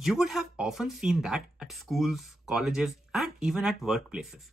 You would have often seen that at schools, colleges, and even at workplaces.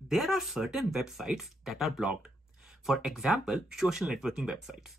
There are certain websites that are blocked. For example, social networking websites.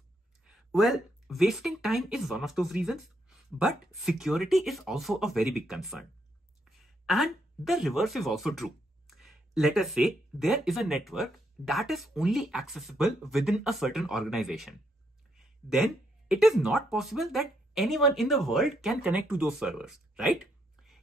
Well, wasting time is one of those reasons, but security is also a very big concern. And the reverse is also true. Let us say there is a network that is only accessible within a certain organization. Then it is not possible that anyone in the world can connect to those servers, right?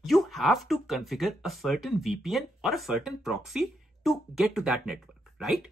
You have to configure a certain VPN or a certain proxy to get to that network, right?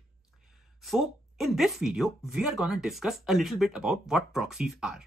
So in this video, we are going to discuss a little bit about what proxies are.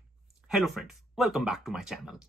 Hello friends, welcome back to my channel.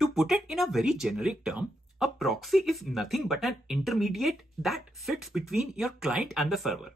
To put it in a very generic term, a proxy is nothing but an intermediate that sits between your client and the server.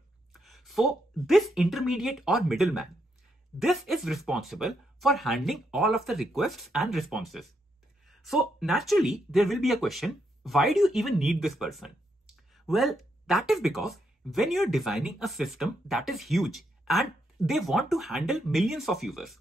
So this intermediate or middleman, this is responsible for handling all of the requests and responses. So naturally, there will be a question, why do you even need this person? Well, that is because when you're designing a system that is huge and they want to handle millions of users,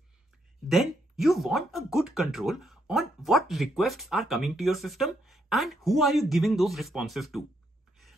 then you want a good control on what requests are coming to your system and who are you giving those responses to.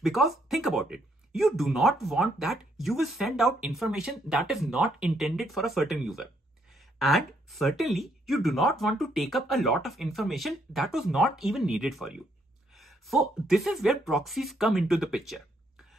Because think about it, you do not want that you will send out information that is not intended for a certain user. And certainly you do not want to take up a lot of information that was not even needed for you. So this is where proxies come into the picture.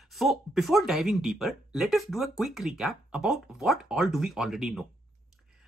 So before diving deeper, let us do a quick recap about what all do we already know.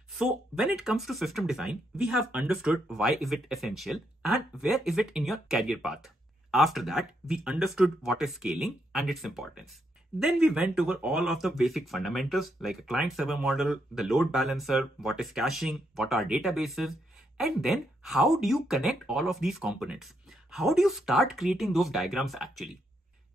So when it comes to system design, we have understood why is it essential and where is it in your career path. After that, we understood what is scaling and its importance. Then we went over all of the basic fundamentals like a client server model, the load balancer, what is caching, what are databases, and then how do you connect all of these components? How do you start creating those diagrams actually?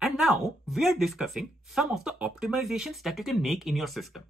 And now we are discussing some of the optimizations that you can make in your system.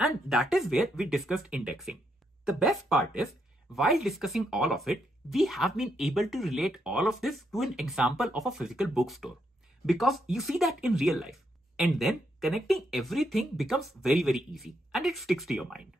And that is where we discussed indexing. The best part is, while discussing all of it, we have been able to relate all of this to an example of a physical bookstore. Because you see that in real life. And then connecting everything becomes very, very easy and it sticks to your mind.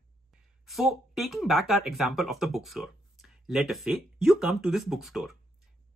So taking back our example of the bookstore, let us say you come to this bookstore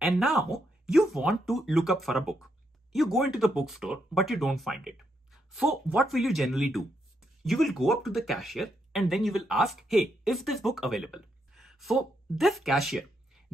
and now you want to look up for a book. You go into the bookstore, but you don't find it. So what will you generally do? you will go up to the cashier and then you will ask, hey, is this book available? So this cashier,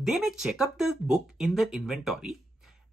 they may check up the book in the inventory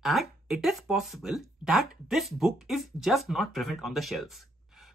and it is possible that this book is just not present on the shelves.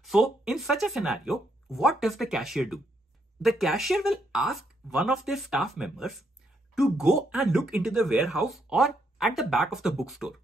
So in such a scenario, what does the cashier do? The cashier will ask one of their staff members to go and look into the warehouse or at the back of the bookstore.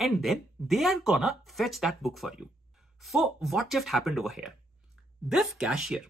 And then they are gonna fetch that book for you. So what just happened over here? This cashier,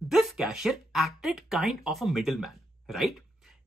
this cashier acted kind of a middleman, right?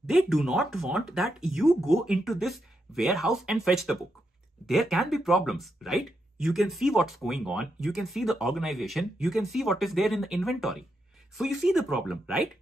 They do not want that you go into this warehouse and fetch the book. There can be problems, right? You can see what's going on. You can see the organization. You can see what is there in the inventory. So you see the problem, right?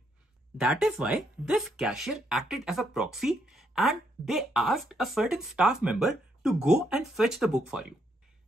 That is why this cashier acted as a proxy and they asked a certain staff member to go and fetch the book for you.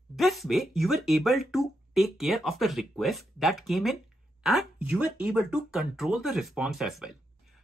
This way, you were able to take care of the request that came in and you were able to control the response as well.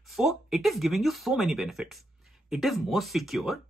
So it is giving you so many benefits. It is more secure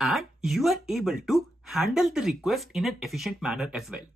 and you are able to handle the request in an efficient manner as well.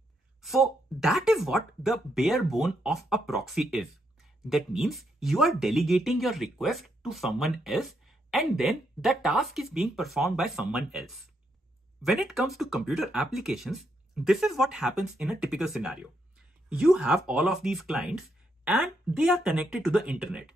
So that is what the bare bone of a proxy is. That means you are delegating your request to someone else and then the task is being performed by someone else. When it comes to computer applications, this is what happens in a typical scenario. You have all of these clients and they are connected to the internet.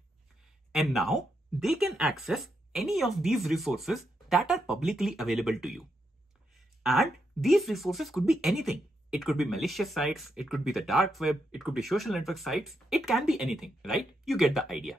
And now they can access any of these resources that are publicly available to you. And these resources could be anything. It could be malicious sites, it could be the dark web, it could be social network sites, it can be anything, right? You get the idea.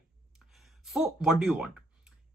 So what do you want?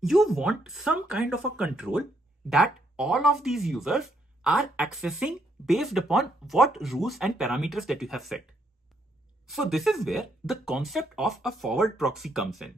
You want some kind of a control that all of these users are accessing based upon what rules and parameters that you have set. So this is where the concept of a forward proxy comes in.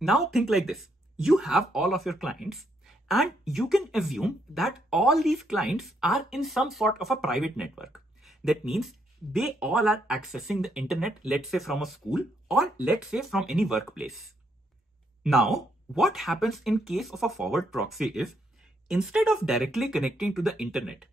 Now think like this. You have all of your clients and you can assume that all these clients are in some sort of a private network. That means they all are accessing the internet, let's say from a school or let's say from any workplace. Now, what happens in case of a forward proxy is instead of directly connecting to the internet,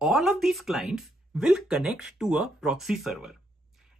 all of these clients will connect to a proxy server.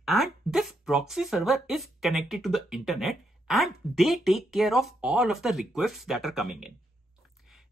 And this proxy server is connected to the internet and they take care of all of the requests that are coming in.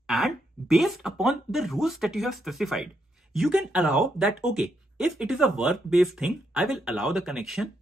And based upon the rules that you have specified, you can allow that, okay, if it is a work-based thing, I will allow the connection.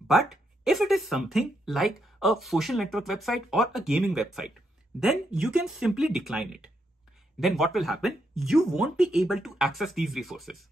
But if it is something like a social network website or a gaming website, then you can simply decline it. Then what will happen? You won't be able to access these resources.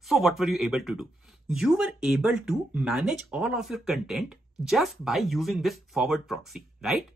So what were you able to do? You were able to manage all of your content just by using this forward proxy, right?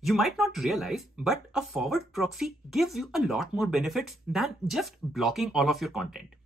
You might not realize, but a forward proxy gives you a lot more benefits than just blocking all of your content.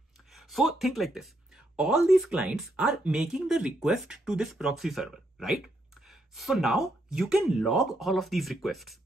So think like this. All these clients are making the request to this proxy server, right? So now you can log all of these requests.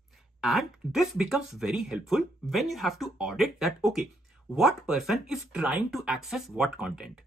And this becomes very helpful when you have to audit that, okay, what person is trying to access what content.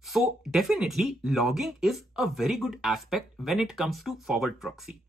So definitely logging is a very good aspect when it comes to forward proxy.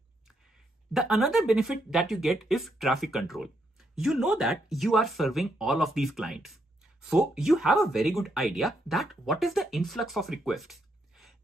The another benefit that you get is traffic control. You know that you are serving all of these clients. So you have a very good idea that what is the influx of requests.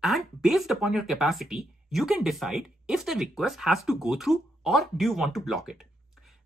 And based upon your capacity, you can decide if the request has to go through or do you want to block it.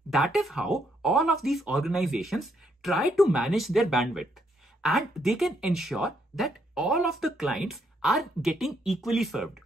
That is how all of these organizations try to manage their bandwidth and they can ensure that all of the clients are getting equally served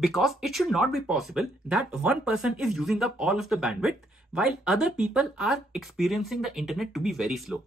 because it should not be possible that one person is using up all of the bandwidth while other people are experiencing the internet to be very slow.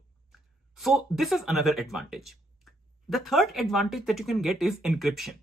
So this is another advantage. The third advantage that you can get is encryption.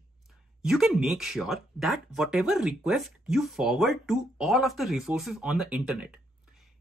You can make sure that whatever request you forward to all of the resources on the internet,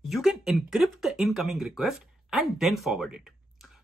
you can encrypt the incoming request and then forward it.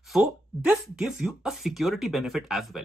So this gives you a security benefit as well.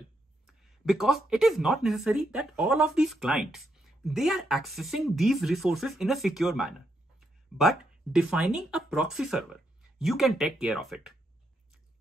Because it is not necessary that all of these clients, they are accessing these resources in a secure manner. But defining a proxy server, you can take care of it.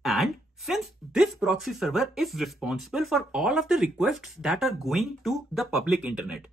And since this proxy server is responsible for all of the requests that are going to the public internet,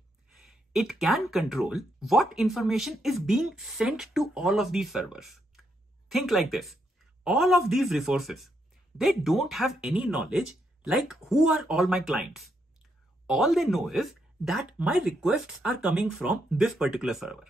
it can control what information is being sent to all of these servers. Think like this. All of these resources, they don't have any knowledge like who are all my clients. All they know is that my requests are coming from this particular server.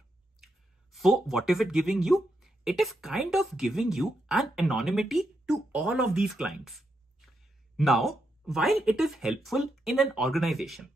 So what is it giving you? it is kind of giving you an anonymity to all of these clients. Now, while it is helpful in an organization,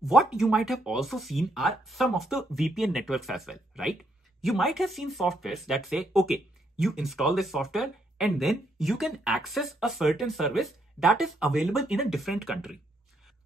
what you might have also seen are some of the VPN networks as well, right? You might have seen softwares that say, okay, you install this software and then you can access a certain service that is available in a different country.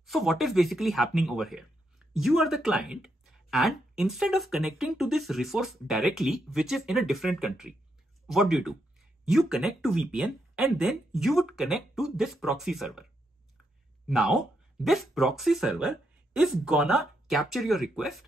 So what is basically happening over here? You are the client and instead of connecting to this resource directly, which is in a different country, what do you do? You connect to VPN and then you would connect to this proxy server. Now, this proxy server is gonna capture your request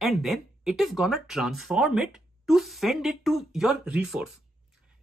and then it is gonna transform it to send it to your resource.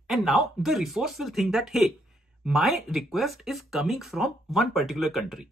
And now the resource will think that, hey, my request is coming from one particular country.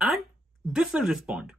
And this will respond.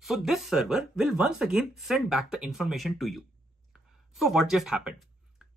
So this server will once again send back the information to you. So what just happened?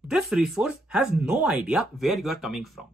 This resource has no idea where you are coming from.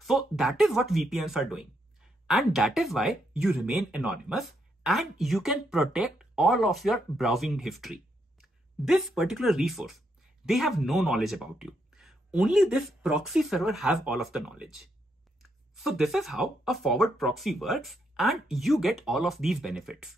So that is what VPNs are doing. And that is why you remain anonymous and you can protect all of your browsing history. This particular resource, they have no knowledge about you. Only this proxy server has all of the knowledge. So this is how a forward proxy works and you get all of these benefits.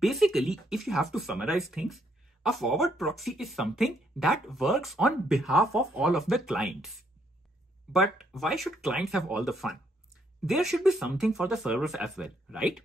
Basically, if you have to summarize things, a forward proxy is something that works on behalf of all of the clients. But why should clients have all the fun? There should be something for the servers as well, right?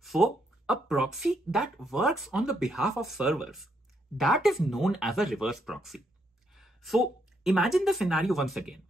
So a proxy that works on the behalf of servers, that is known as a reverse proxy. So imagine the scenario once again.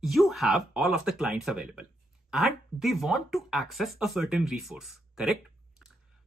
You have all of the clients available and they want to access a certain resource, correct?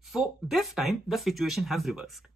So this time the situation has reversed.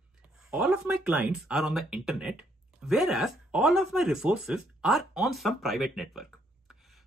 All of my clients are on the internet, whereas all of my resources are on some private network.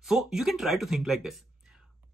So you can try to think like this.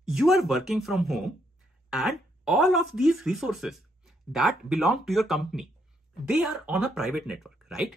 You are working from home and all of these resources that belong to your company, they are on a private network, right?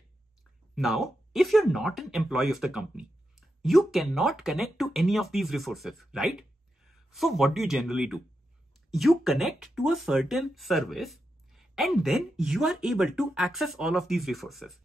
Now, if you're not an employee of the company, you cannot connect to any of these resources, right? So what do you generally do? You connect to a certain service and then you are able to access all of these resources.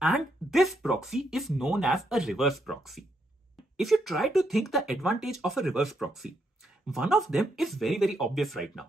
And this proxy is known as a reverse proxy. If you try to think the advantage of a reverse proxy, one of them is very, very obvious right now.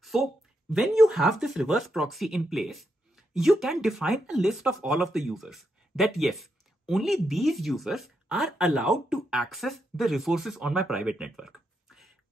So when you have this reverse proxy in place, you can define a list of all of the users that yes, only these users are allowed to access the resources on my private network.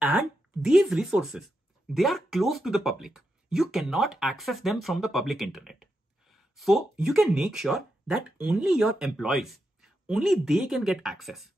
And these resources, they are close to the public. You cannot access them from the public internet. So you can make sure that only your employees, only they can get access.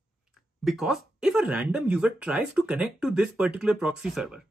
Because if a random user tries to connect to this particular proxy server,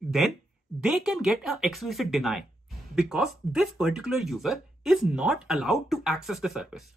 then they can get an explicit deny because this particular user is not allowed to access the service.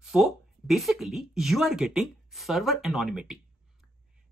So basically you are getting server anonymity.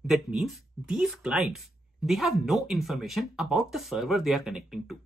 That means these clients, they have no information about the server they are connecting to.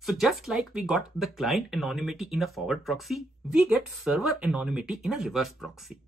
So just like we got the client anonymity in a forward proxy, we get server anonymity in a reverse proxy.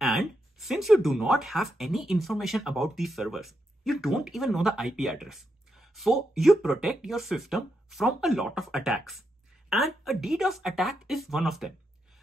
And since you do not have any information about these servers, you don't even know the IP address. So you protect your system from a lot of attacks. And a DDoS attack is one of them.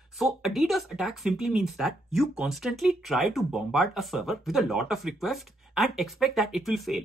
So a DDoS attack simply means that you constantly try to bombard a server with a lot of requests and expect that it will fail.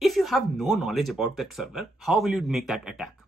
If you have no knowledge about that server, how will you make that attack?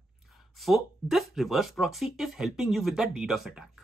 So this reverse proxy is helping you with that DDoS attack.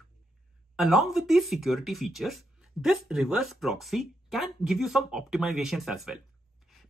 Along with these security features, this reverse proxy can give you some optimizations as well.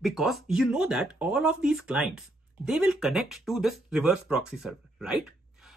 Because you know that all of these clients, they will connect to this reverse proxy server, right?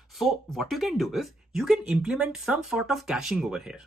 So what you can do is you can implement some sort of caching over here.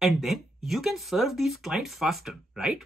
And then you can serve these clients faster, right?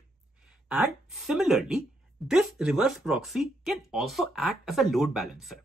And similarly, this reverse proxy can also act as a load balancer.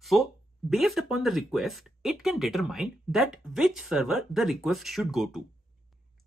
So based upon the request, it can determine that which server the request should go to.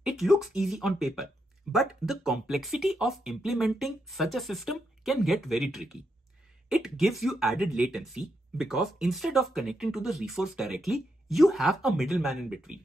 It looks easy on paper, but the complexity of implementing such a system can get very tricky. It gives you added latency because instead of connecting to the resource directly, you have a middleman in between.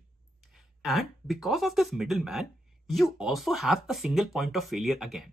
And because of this middleman, you also have a single point of failure again.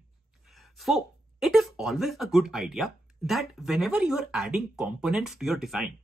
So it is always a good idea that whenever you are adding components to your design,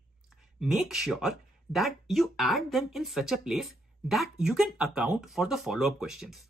make sure that you add them in such a place that you can account for the follow-up questions.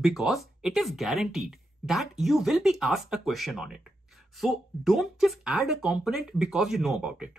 Because it is guaranteed that you will be asked a question on it. So don't just add a component because you know about it.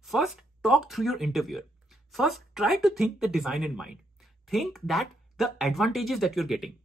First, talk through your interviewer. First, try to think the design in mind. Think that the advantages that you're getting.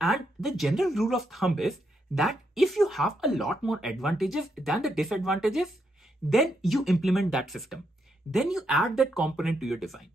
And the general rule of thumb is that if you have a lot more advantages than the disadvantages, then you implement that system. Then you add that component to your design.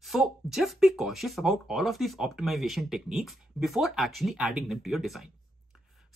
So just be cautious about all of these optimization techniques before actually adding them to your design.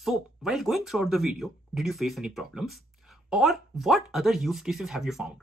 So while going throughout the video, did you face any problems? Or what other use cases have you found?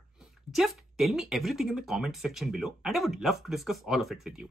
Just tell me everything in the comment section below and I would love to discuss all of it with you.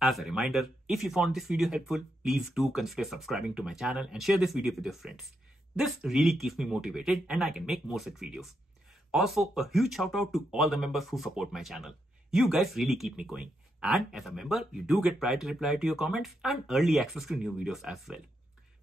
As a reminder, if you found this video helpful, please do consider subscribing to my channel and share this video with your friends. This really keeps me motivated and I can make more such videos. Also, a huge shout out to all the members who support my channel. You guys really keep me going. And as a member, you do get priority reply to your comments and early access to new videos as well.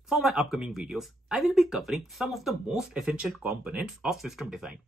For my upcoming videos, I will be covering some of the most essential components of system design.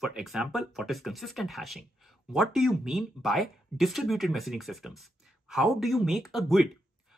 For example, what is consistent hashing? What do you mean by distributed messaging systems? How do you make a GUID?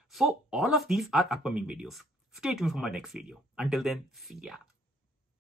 So all of these are upcoming videos. Stay tuned for my next video. Until then, see ya.